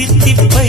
தித்திப்பை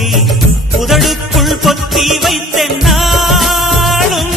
உதடுக்குள் பொத்தி வைத்தேன் நாளும்.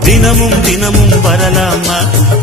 தினமும் தினமும் வரலாமா?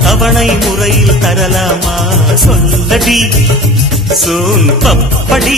அவனை முறையில் தரலாமா? சொல்லடி சோன் பப்படி